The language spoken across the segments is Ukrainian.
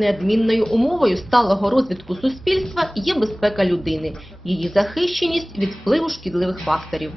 Неодмінною умовою сталого розвитку суспільства є безпека людини, її захищеність від впливу шкідливих факторів.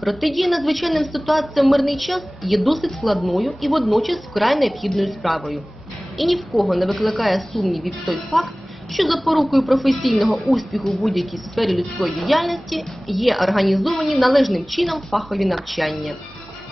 Протидія надзвичайним ситуаціям в мирний час є досить складною і водночас вкрай необхідною справою. І ні в кого не викликає сумнівів той факт, що запорукою професійного успіху в будь-якій сфері людської діяльності є організовані належним чином фахові навчання.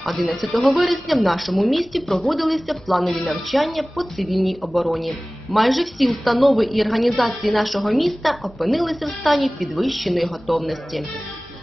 11 вересня в нашому місті проводилися планові навчання по цивільній обороні. Майже всі установи і організації нашого міста опинилися в стані підвищеної готовності.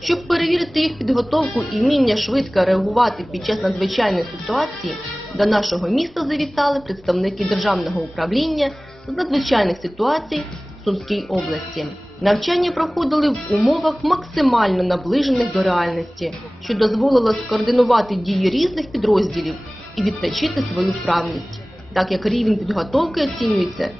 Щоб перевірити їх підготовку і вміння швидко реагувати під час надзвичайної ситуації, до нашого міста завітали представники Державного управління з надзвичайних ситуацій в Сумській області. Навчання проходили в умовах максимально наближених до реальності, що дозволило скоординувати дії різних підрозділів і відточити свою вправність, так як рівень підготовки оцінюється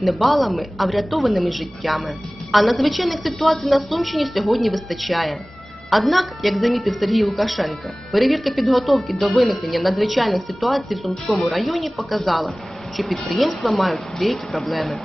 не балами, а врятованими життями. А надзвичайних ситуацій на Сумщині сьогодні вистачає. Однак, як замітив Сергій Лукашенко, перевірка підготовки до виникнення надзвичайних ситуацій в Сумському районі показала, що підприємства мають деякі проблеми.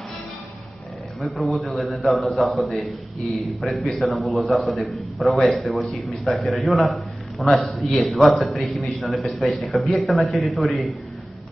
Ми проводили недавно заходи і предписано було заходи провести в усіх містах і районах. У нас є 23 хімічно небезпечних об'єкти на території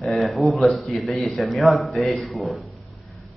е, області, де є аміак, де є хлор.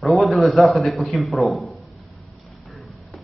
Проводили заходи по хімпрому,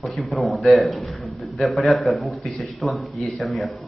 по хімпрому, де, де порядка 2000 тонн є аміаку.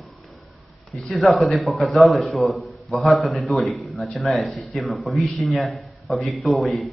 І ці заходи показали, що багато недоліків, починає з системи повіщення об'єктової,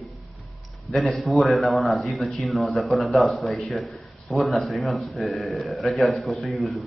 де не створена вона згідно чинного законодавства, і ще створена з времен е, Радянського Союзу,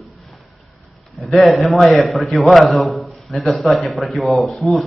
де немає противагазів, недостатньо противагов служб,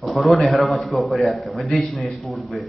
охорони громадського порядку, медичної служби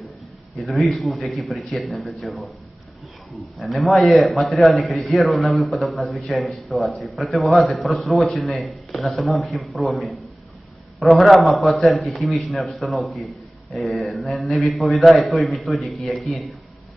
і других служб, які причетні до цього. Немає матеріальних резервів на випадок надзвичайної ситуації. Противогази просрочені на самому хімпромі. Програма по оцінці хімічної обстановки не, не відповідає той методиці, які,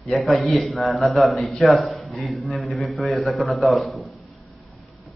яка є на, на даний час, не, відповідає законодавству.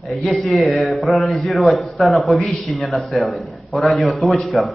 Е, Якщо е, проаналізувати стан оповіщення населення по радіоточкам,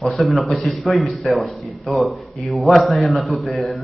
особливо по сільській місцевості, то і у вас, мабуть, тут е,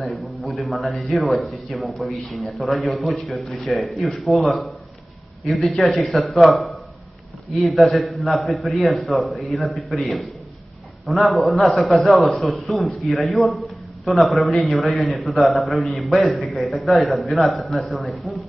будемо аналізувати систему оповіщення, то радіоточки відключають і в школах, і в дитячих садках, і навіть на підприємствах, і на підприємствах. У нас, оказалось, що Сумський район, то направлення в районі туди, направлення Безбіка і так далі, там 12 населених пунктів,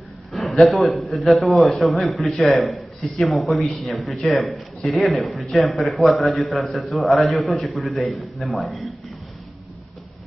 для того, для того, що ми включаємо систему оповіщення, включаємо сирени, включаємо перехват радіотрансляції, а радіоточок у людей немає.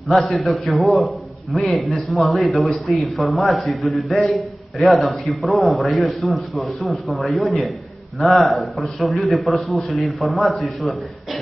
Внаслідок чого ми не змогли довести інформацію до людей рядом з Хімпромом в районі Сумського, Сумському районі, на, щоб люди прослушали інформацію, що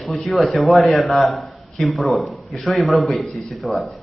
случилась аварія на Хімпромі. І що їм робити в цій ситуації?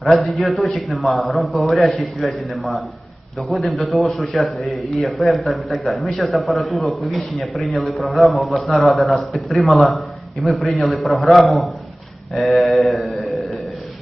Радіоточок нема, громкоговорящої зв'язі нема. Доходимо до того, що зараз і ФМ там і так далі. Ми зараз апаратуру оповіщення прийняли програму, обласна рада нас підтримала, і ми прийняли програму, е,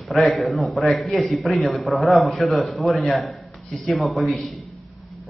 проект, ну, проект є, і прийняли програму щодо створення системи оповіщень.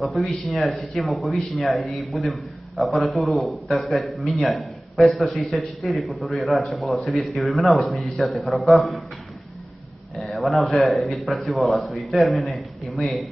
Оповіщення, систему оповіщення і будемо апаратуру, так сказати, міняти. П-164, яка раніше була в совєтські времена, в 80-х роках, Е, Вона вже відпрацювала свої терміни, і ми е,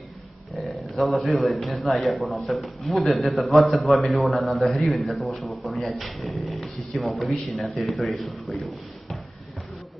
заложили, не знаю, як воно все буде, десь 22 мільйони надо гривень для того, щоб поміняти е, систему оповіщення на території Сумської області.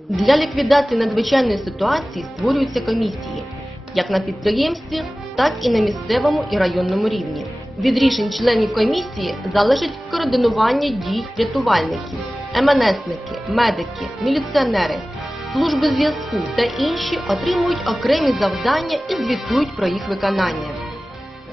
Для ліквідації надзвичайної ситуації створюються комісії, як на підприємстві, так і на місцевому і районному рівні. Від рішень членів комісії залежить координування дій рятувальників, МНСники, медики, міліціонери, служби зв'язку та інші отримують окремі завдання і звітують про їх виконання.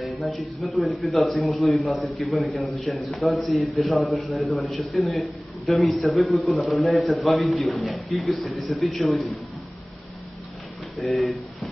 Е, Значить, з метою ліквідації можливих наслідків виникнення надзвичайної ситуації Державною першою рятувальною частиною до місця виклику направляється два відділення кількості 10 чоловік,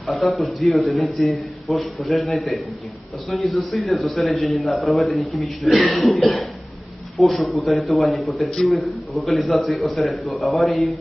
а також дві одиниці пожежної техніки. Основні зусилля зосереджені на проведенні хімічної розвідки, пошуку та рятуванні потерпілих, локалізації осередку аварії,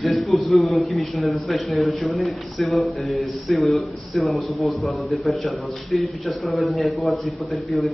зв'язку з виливом хімічно небезпечної речовини е, з силами особового складу ДПРЧ-24 під час проведення евакуації потерпілих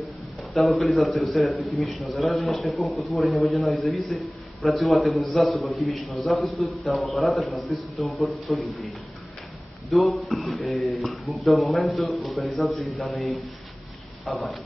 та локалізації осередку хімічного зараження шляхом утворення водяної завіси працюватимуть в засобах хімічного захисту та в апаратах на стиснутому пов- повітрі до, е, до моменту локалізації даної аварії.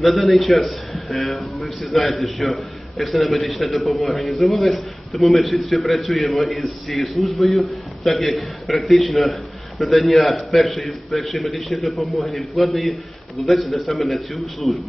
На даний час е, ви всі знаєте, що екстрена медична допомога організовувалась, тому ми співпрацюємо із цією службою, так як практично надання першої, першої медичної допомоги невідкладної покладається саме на цю службу.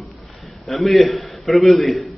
Е, Ми провели е,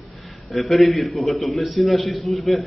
перевірку готовності нашої служби,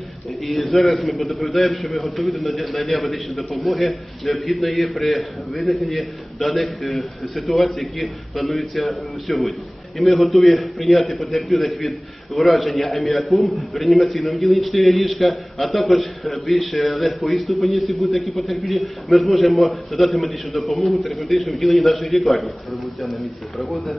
і зараз ми доповідаємо, що ми готові до надання медичної допомоги необхідної при виникненні даних е, ситуацій, які плануються е, сьогодні. І ми готові прийняти потерпілих від ураження аміаком в реанімаційному відділенні 4 ліжка, а також е, більш е, легкої ступені, якщо будуть такі потерпілі, ми зможемо надати медичну допомогу терапевтичному відділенні нашої лікарні. прибуття на місце пригоди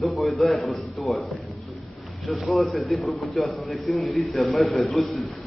доповідає про ситуацію, що склалася день прибуття основних сил міліція обмежує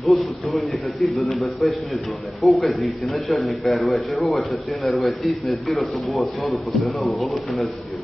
доступ, сторонніх осіб до небезпечної зони. По вказівці начальника РВ, чергова частина РВ здійснює збір особового складу по сигналу оголошений збір.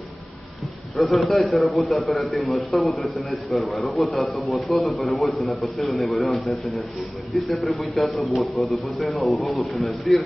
Розгортається робота оперативного штабу Тростянецького РВ. Робота особового складу переводиться на посилений варіант несення служби. Після прибуття особового складу по сигналу збір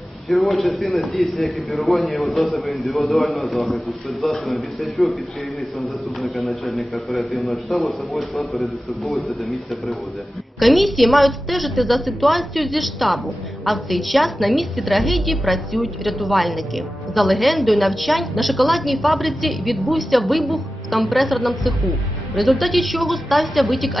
Чергова частина здійснює екіпірування його засобів індивідуального захисту спецзасобами, чого під керівництвом заступника начальника оперативного штабу особовий склад передислоковується до місця пригоди. Комісії мають стежити за ситуацією зі штабу, а в цей час на місці трагедії працюють рятувальники. За легендою навчань на шоколадній фабриці відбувся вибух в компресорному цеху, в результаті чого стався витік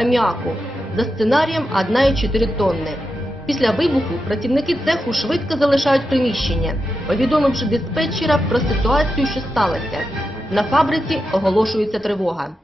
аміаку. За сценарієм 1,4 тонни. Після вибуху працівники цеху швидко залишають приміщення, повідомивши диспетчера про ситуацію, що сталася. На фабриці оголошується тривога.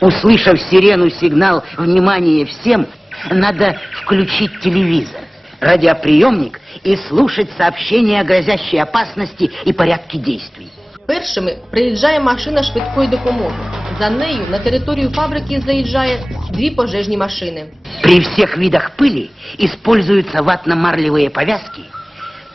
Услышав сирену сигнал «Внимание всем!», надо включить телевизор, радиоприемник и слушать сообщения о грозящей опасности и порядке действий. Першими приїжджає машина швидкої допомоги. За нею на територію фабрики заїжджає дві пожежні машини. При всех видах пыли используются ватно-марлевые повязки,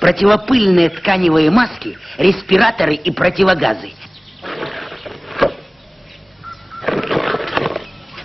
противопыльные тканевые маски, респираторы и противогазы.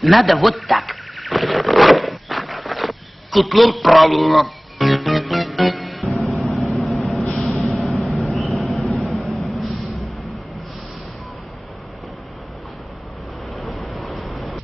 Надо вот так. Теперь правильно.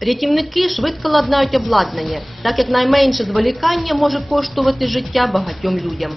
Рятівники швидко ладнають обладнання, так як найменше зволікання може коштувати життя багатьом людям.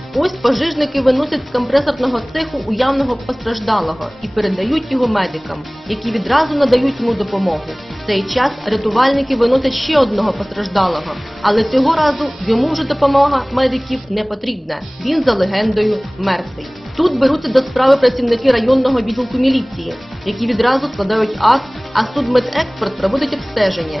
Ось пожежники виносять з компресорного цеху уявного постраждалого і передають його медикам, які відразу надають йому допомогу. В цей час рятувальники виносять ще одного постраждалого, але цього разу йому вже допомога медиків не потрібна. Він за легендою мертвий. Тут беруться до справи працівники районного відділку міліції, які відразу складають акт, а судмедекспорт проводить обстеження.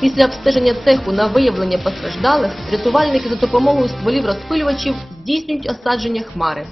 Після обстеження цеху на виявлення постраждалих рятувальники за допомогою стволів розпилювачів здійснюють осадження хмари.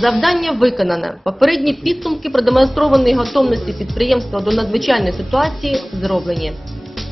Завдання виконане. Попередні підсумки продемонстрованої готовності підприємства до надзвичайної ситуації зроблені.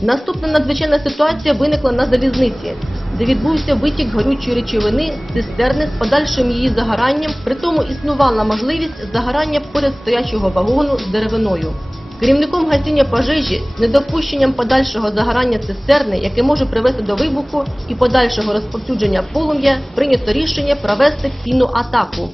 Наступна надзвичайна ситуація виникла на залізниці, де відбувся витік горючої речовини цистерни з подальшим її загоранням, при тому існувала можливість загорання поряд стоячого вагону з деревиною. Керівником гасіння пожежі з недопущенням подальшого загорання цистерни, яке може привести до вибуху і подальшого розповсюдження полум'я, прийнято рішення провести цінну атаку.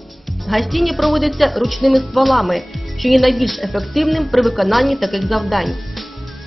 Гасіння проводиться ручними стволами, що є найбільш ефективним при виконанні таких завдань.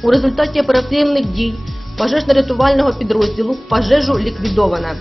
У результаті оперативних дій пожежно-рятувального підрозділу пожежу ліквідована.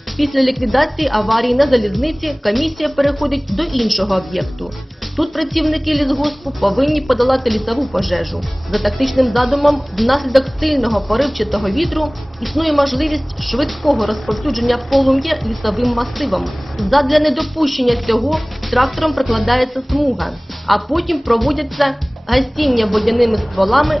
Після ліквідації аварії на залізниці комісія переходить до іншого об'єкту. Тут працівники лісгоспу повинні подолати лісову пожежу. За тактичним задумом, внаслідок сильного поривчатого вітру існує можливість швидкого розповсюдження полум'я лісовим масивом. Задля недопущення цього трактором прокладається смуга, а потім проводяться гасіння водяними стволами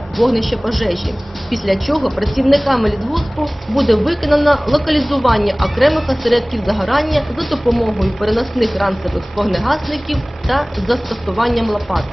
вогнища пожежі. Після чого працівниками лісгоспу буде виконано локалізування окремих осередків загорання за допомогою переносних ранцевих вогнегасників та застосуванням лопат.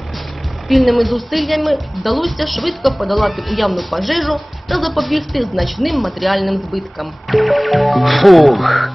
Спільними зусиллями вдалося швидко подолати уявну пожежу та запобігти значним матеріальним збиткам. Фух.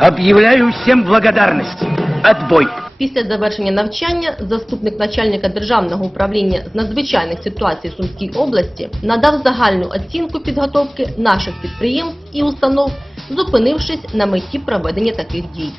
Объявляю всем благодарность. Отбой. Після завершення навчання заступник начальника державного управління з надзвичайних ситуацій Сумській області надав загальну оцінку підготовки наших підприємств і установ, зупинившись на меті проведення таких дій.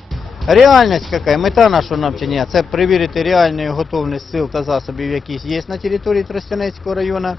Реальність яка? Мета нашого навчання це перевірити реальну готовність сил та засобів, які є на території Тростянецького району,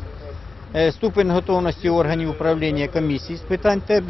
е, ступень готовності органів управління комісії з питань ТЕБ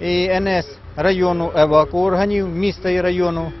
і НС району, ЕВАКу органів міста і району,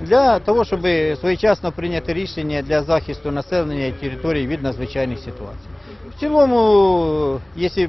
для того, щоб своєчасно прийняти рішення для захисту населення і території від надзвичайних ситуацій. В цілому, якщо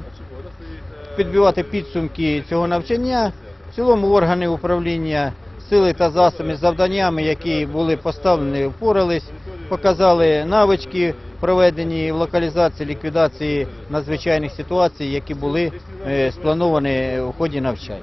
підбивати підсумки цього навчання, в цілому органи управління сили та засоби завданнями, які були поставлені, впорались, показали навички, проведені в локалізації, ліквідації надзвичайних ситуацій, які були е, сплановані в ході навчання.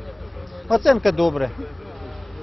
Оценка добре.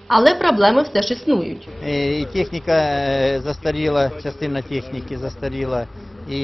Але проблеми все ж існують. Е, І техніка е, застаріла, частина техніки застаріла. І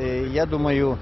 е, я думаю,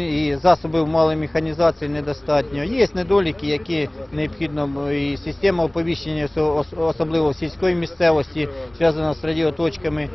і засобів малої механізації недостатньо. Є недоліки, які необхідно і система оповіщення, со- особливо в сільській місцевості, зв'язана з радіоточками.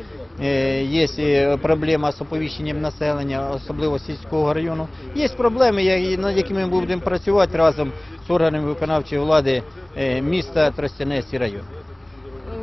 Є проблема з оповіщенням населення, особливо сільського району. Є проблеми, над якими ми будемо працювати разом з органами виконавчої влади міста Тростянець і району.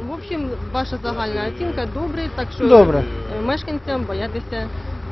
В общем, ваша загальна оцінка добре, так що Добре. е, мешканцям боятися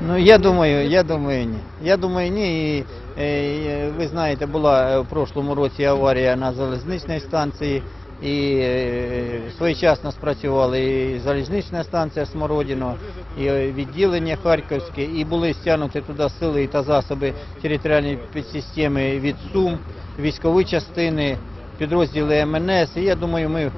Ну я думаю, я думаю, ні. Я думаю, ні. І, е, ви знаєте, була е, в прошлому році аварія на залізничній станції. І е, своєчасно спрацювали і залізнична станція Смородіно, і е, відділення Харківське, і були стягнуті туди сили та засоби територіальної підсистеми від Сум, військові частини, підрозділи МНС. І я думаю, ми,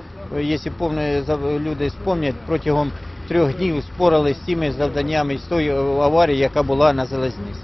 якщо повне за- люди спомнять, протягом трьох днів спорали з тими завданнями з тої аварії, яка була на залізниці.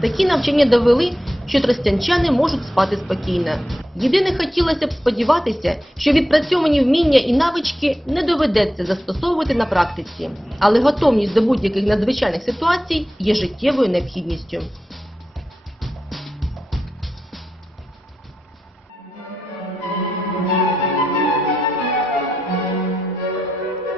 Такі навчання довели, що тростянчани можуть спати спокійно. Єдине хотілося б сподіватися, що відпрацьовані вміння і навички не доведеться застосовувати на практиці, але готовність до будь-яких надзвичайних ситуацій є життєвою необхідністю.